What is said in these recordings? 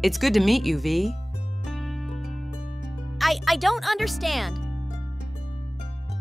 It's good to meet you, Vee. I, I don't understand.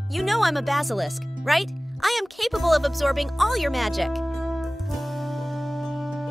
You know I'm a basilisk, right? I am capable of absorbing all your magic.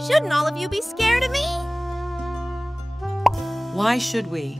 Shouldn't all of you be scared of me? Why should we?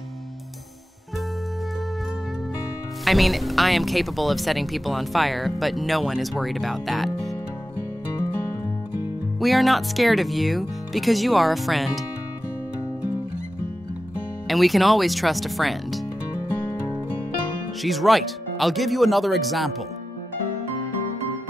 I mean, I am capable of setting people on fire, but no one is worried about that. We are not scared of you because you are a friend. And we can always trust a friend. She's right. I'll give you another example.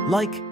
Like,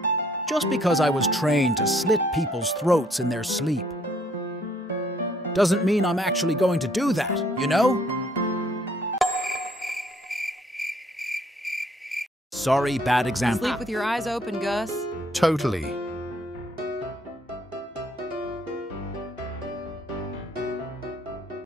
just because I was trained to slit people's throats in their sleep doesn't mean I'm actually going to do that, you know? Sorry, bad example. Sleep with your eyes open, Gus. Totally.